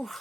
উফ,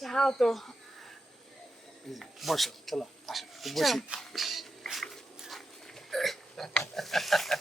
যাও তো বসো চলো আসো বসি।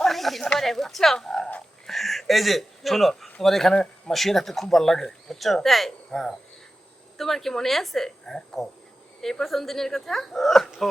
অনেকদিন পরে বুঝছ? এই যে শোনো তোমার এখানে শুয়ে থাকতে খুব ভালো লাগে বুঝছ? তাই? হ্যাঁ। তোমার কি মনে আছে? হ্যাঁ কও। এই প্রথম দিনের কথা? ও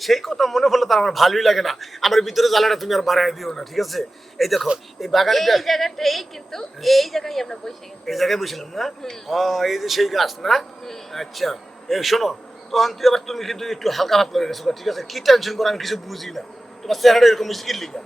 সেই কথা মনে পড়লে তো আমার ভালোই লাগে না। আমার ভিতরে জ্বালাটা তুমি আর বাড়াই দিও না ঠিক আছে? এই দেখো এই বাগানটা এই জায়গাটাই কিন্তু এই জায়গায় আমরা বসে গেছি। এই জায়গায় বসছিলাম না। ও এই যে সেই গাছ না? আচ্ছা এই শোনো তখন তুই আবার তুমি কিন্তু একটু হালকা হাত হয়ে গেছো ঠিক আছে? কি টেনশন করো আমি কিছু বুঝি না। তোমার চেহারাটা এরকম স্কিল লিগা।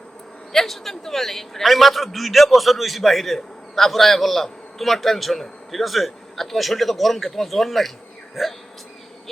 টেনশন তো আমি তোমার লেগে করে আমি মাত্র দুইটা বছর রয়েছি বাহিরে তারপর আয়া বললাম তোমার টেনশনে ঠিক আছে? আর তোমার শরীরটা তো গরম কে তোমার জ্বর নাকি? হ্যাঁ?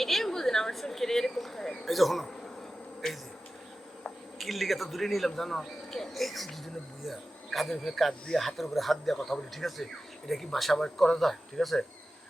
এটাই আমি বুঝি না আমার শরীরে এরকম হয় এই যে শোনো এই যে কিল্লিকে তো দূরে নিলাম জানো? এই যে দুজনে বুঝা কাঁধের উপরে কাঁধ দিয়ে হাতের উপরে হাত দিয়ে কথা বলি ঠিক আছে? এটা কি বাসা বাড়ি করা যায় ঠিক আছে?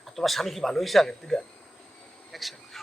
আর তোমার স্বামী কি ভালো হয়েছে আগে ঠিক আছে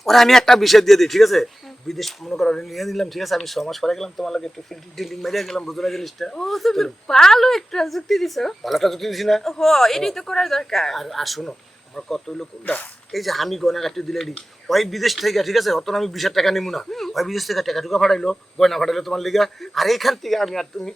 ওরা আমি একটা বিষয় দিয়ে দিই ঠিক আছে? বিদেশ মনে করো নিয়ে নিলাম ঠিক আছে? আমি ছ মাস পরে গেলাম তোমার লাগে একটু ফিল্ডিং টিল্ডিং মেরে গেলাম বুঝো না জিনিসটা? ও তুমি ভালো একটা যুক্তি দিছো। ভালো কাজ দিয়েছি না? হো এটাই তো করার দরকার। আর আর শোনো আমার কত হইল কোনটা? এই যে আমি গয়না কাটি দিলে ওই বিদেশ থেকে ঠিক আছে? অত আমি বিশ টাকা নিবো না। ওই বিদেশ থেকে টাকা টুকা ফাটাইলো গয়না ফাটাইলো তোমার লিগা। আর এইখান থেকে আমি আর তুমি?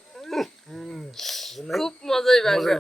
খুব মজাই বাংলা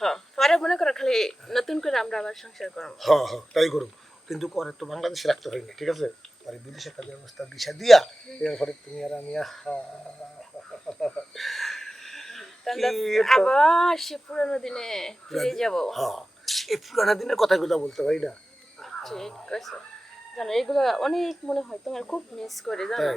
হ্যাঁ। পরে মনে করো খালি নতুন করে আমরা আবার সংসার করব। হ হ তাই করুন কিন্তু করে তো বাংলাদেশে রাখতে হয় না ঠিক আছে? আর বিদেশে একটা ব্যবস্থা দিশা দিয়া এরপরে তুমি আর আমি আহা, আবার সে পুরানো দিনে ফিরে যাব। হ্যাঁ পুরানা দিনের কথা কথা বলতে পারি না। ঠিক জানো এগুলো অনেক মনে হয় তোমার খুব মিস করে জানো?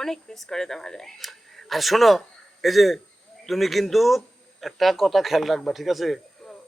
অনেক মিস করে তোমার। আর শোনো এই যে তুমি কিন্তু একটা কথা খেয়াল রাখবা ঠিক আছে?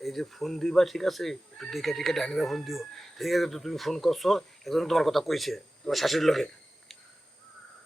এই যে ফোন দিবা ঠিক আছে? একটু দেখে দেখে ডাইনিবা ফোন দিও। ঠিক আছে তো তুমি ফোন করছ একজন তোমার কথা কইছে তোমার শাশুড়ির লোকে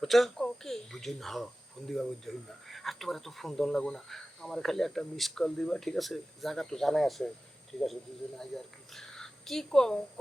বুঝছ? কি বুঝি না হ্যাঁ ফোন দিবা বুঝতে না। আর তোমার তো ফোন দন লাগো না। আমার খালি একটা মিস কল দিবা ঠিক আছে? জায়গা তো জানাই আছে। ঠিক আছে দুজনে আগে আর কি। কি কম ক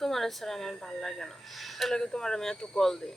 তোমার ছাড়া আমার ভালো লাগে না। তার লাগে তোমার আমি এত কল দিই?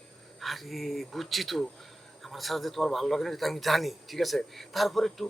আরে বুঝছি তো। আমার সাথে তোমার ভালো লাগে না এটা আমি জানি ঠিক আছে? তারপর একটু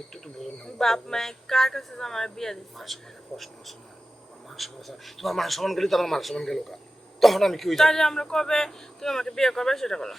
একটু একটু বোঝো না। বাপ মায়ে কার কাছে আমার বিয়ে দিচ্ছে? প্রশ্ন না। আমার মান সম্মান তোমার মান সম্মান গেলে তো আমার মান সম্মান গেল কা তখন আমি কি তাহলে আমরা কবে তুমি আমাকে বিয়ে করবে সেটা বলো।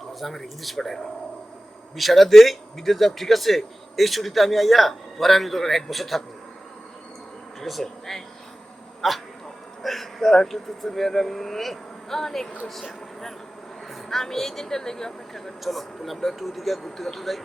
তোমার জামাই বিদেশ পাঠাই বিষয়টা দেই বিদেশ যাও ঠিক আছে? এই ছুটিতে আমি আইয়া পরে আমি তোর এক বছর থাকব। ঠিক আছে হ্যাঁ, তাহলে তো তুমি অনেক খুশি আমি, এই দিনটার লেগে অপেক্ষা করছি চলো তাহলে আমরা একটু ওদিকে ঘুরতে যাই।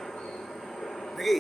দেখি?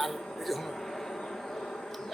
আর এই যে শুনো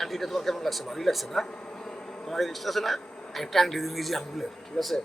আন্টিটা তোমার কেমন লাগছে? ভালোই লাগছে না? তোমার এই আছে না? একটা আন্টি নিজে আঙ্গুলের ঠিক আছে?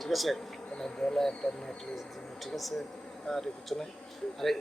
ঠিক আছে? তোমার গলা একটা নেকলেস দিন ঠিক আছে? আর কিছু নাই আরে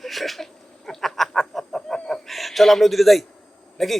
চলো আমরা ওদিকে যাই। নাকি?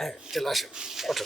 হ্যাঁ চলে আসো ওঠো।